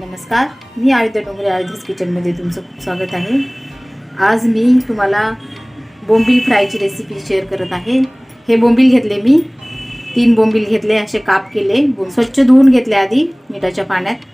नमस्कार मी आयुध्य डोंगरे आयुधीस किचनमध्ये तुमचं खूप स्वागत आहे. आज मी तुम्हाला बोंबील फ्रायची रेसिपी शेअर करत आहे. हे बोंबील घेतले मी. तीन बोंबील घेतले असे काप केले. स्वच्छ धुवून घेतले आधी मिठाच्या पाण्यात.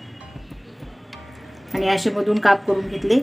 आणि असे मधून काप करून घेतले.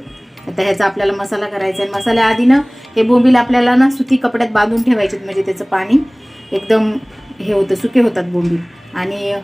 आता ह्याचा आपल्याला मसाला करायचा आहे. मसाल्या आधी ना हे बोंबील आपल्याला ना सुती कपड्यात बांधून ठेवायचे म्हणजे त्याचं पाणी एकदम हे होतं सुके होतात बोंबील. आणि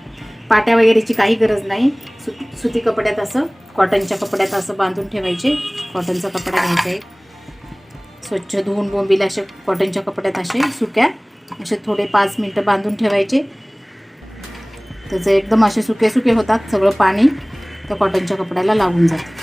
पाट्या वगैरेची काही गरज नाही. सु सुती कपड्यात असं कॉटनच्या कपड्यात असं बांधून ठेवायचे. कॉटनचा कपडा घ्यायचा आहे. स्वच्छ धुवून बोंबीला असे कॉटनच्या कपड्यात असे सुक्या असे थोडे पाच मिनटं बांधून ठेवायचे. त्याचे एकदम असे सुके सुके होतात सगळं पाणी त्या कॉटनच्या कपड्याला लागून जातं.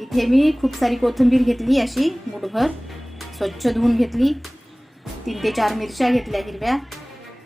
इथे मी खूप सारी कोथिंबीर घेतली अशी मुठभर. स्वच्छ धुवून घेतली. तीन ते चार मिरच्या घेतल्या हिरव्या.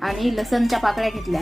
आणि लसणच्या पाकळ्या घेतल्या.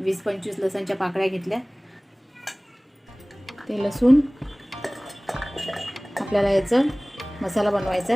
वीस पंचवीस लसणच्या पाकळ्या घेतल्या. ते लसूण आपल्याला याचं मसाला बनवायचा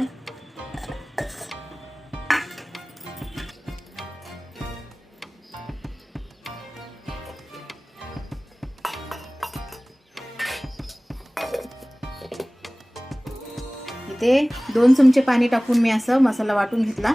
इथे दोन चमचे पाणी टाकून मी असं मसाला वाटून घेतला.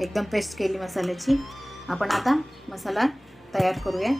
एकदम पेस्ट केली मसाल्याची. आपण आता मसाला तयार करूया.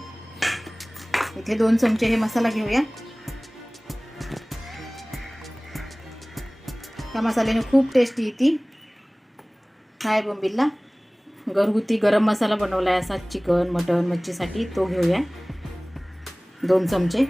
इथे दोन चमचे हे मसाला घेऊया. त्या मसाल्याने खूप टेस्टी येते. हाय बोंबिलला. घरगुती गरम मसाला बनवला आहे असा चिकन मटन मच्छीसाठी तो घेऊया. दोन चमचे.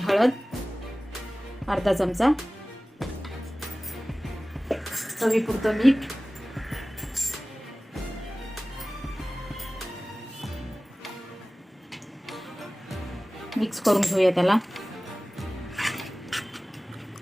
हळद अर्धा चमचा. चवीपुरतं मीठ मिक्स करून घेऊया त्याला.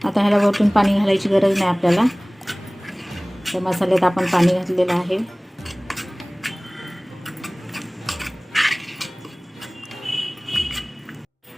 आता ह्याला वरतून पाणी घालायची गरज नाही आपल्याला. त्या मसाल्यात आपण पाणी घातलेलं आहे.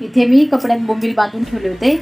इथे मी कपड्यात बोंबील बांधून ठेवले होते.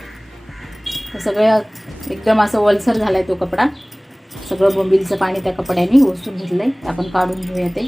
तर सगळं एकदम असं ओलसर झालाय तो कपडा. सगळं बोंबीलचं पाणी त्या कपड्याने ओसून आहे आपण काढून घेऊया ते.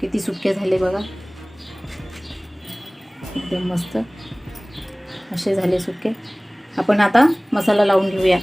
किती सुके झाले बघा. एकदम मस्त. असे झाले सुके. आपण आता मसाला लावून घेऊया.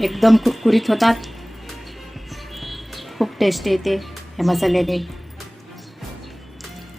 एकदम कुरकुरीत होतात. खूप टेस्ट येते ह्या मसाल्याने.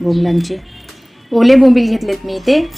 बोंबलांचे. ओले बोंबील घेतलेत मी इथे.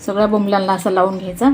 सगळ्या बोंबलांना असं लावून घ्यायचा.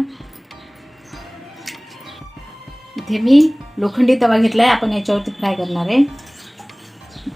इथे मी लोखंडी तवा घेतला आहे आपण याच्यावरती फ्राय करणार आहे.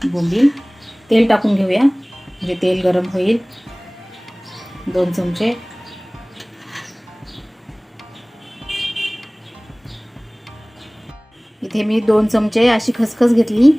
बोंबील. तेल टाकून घेऊया. म्हणजे तेल गरम होईल. दोन चमचे. इथे मी दोन चमचे अशी खसखस घेतली.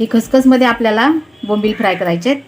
ही खसखसमध्ये आपल्याला बोंबील फ्राय करायचे आहेत.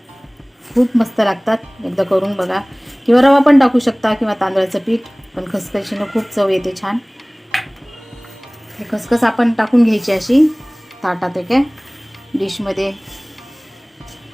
खूप मस्त लागतात. एकदा करून बघा. किंवा रवा पण टाकू शकता किंवा तांदळाचं पीठ पण खसखशीनं खूप चव येते छान. हे खसखस आपण टाकून घ्यायची अशी. ताटात आहे. काय डिशमध्ये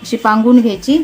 अशी पांगून घ्यायची.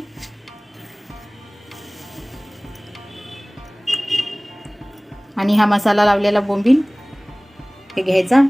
आणि हा मसाला लावलेला बोंबील. हे घ्यायचा.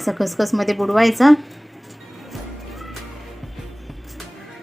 असं खसखसमध्ये बुडवायचा.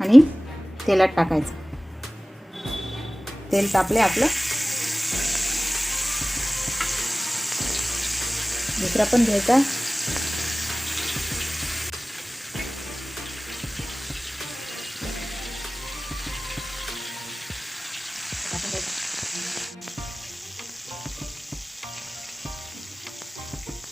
आणि तेलात टाकायचं. तेल तापले आपलं. दुसरा पण घ्यायचा.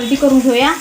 पलटी करून घेऊया.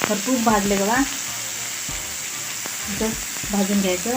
भरपूर भाजले बघा. असं भाजून घ्यायचं.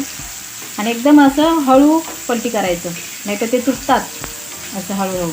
आणि एकदम असं हळू पलटी करायचं. नाही तर ते तुटतात असं हळूहळू.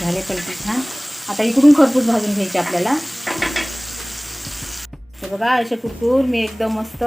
झाले पलटी छान. आता इकडून खरपूस भाजून घ्यायचे आपल्याला. बघा असे कुरकुर मी एकदम मस्त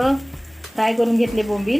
फ्राय करून घेतले बोंबील.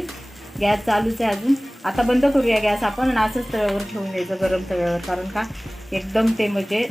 गॅस चालूच आहे अजून. आता बंद करूया गॅस आपण आणि असंच तव्यावर ठेवून द्यायचं गरम तव्यावर कारण का एकदम ते म्हणजे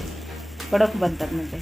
कडक बनतात म्हणजे.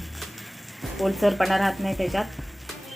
ओलसरपणा राहत नाही त्याच्यात.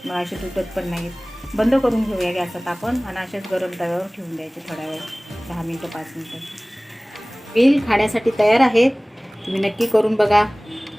मग असे तुटत पण नाहीत. बंद करून घेऊया गॅसात आपण आणि असेच गरम तव्यावर ठेवून द्यायचे थोड्या वेळ दहा मिनटं पाच मिनटं. बिल खाण्यासाठी तयार आहेत. तुम्ही नक्की करून बघा.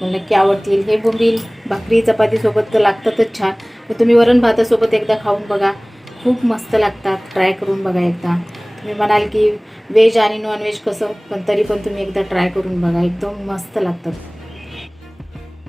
मला नक्की आवडतील. हे बोंबील भाकरी चपातीसोबत तर लागतातच छान. तर तुम्ही वरण भातासोबत एकदा खाऊन बघा. खूप मस्त लागतात. ट्राय करून बघा एकदा. तुम्ही म्हणाल की व्हेज आणि नॉनव्हेज कसं? पण तरी पण तुम्ही एकदा ट्राय करून बघा. एकदम मस्त लागतात.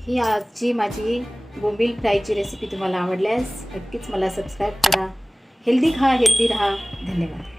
ही आजची माझी बोंबील फ्रायची रेसिपी तुम्हाला आवडल्यास नक्कीच मला सबस्क्राईब करा. हेल्दी खा हेल्दी राहा. धन्यवाद.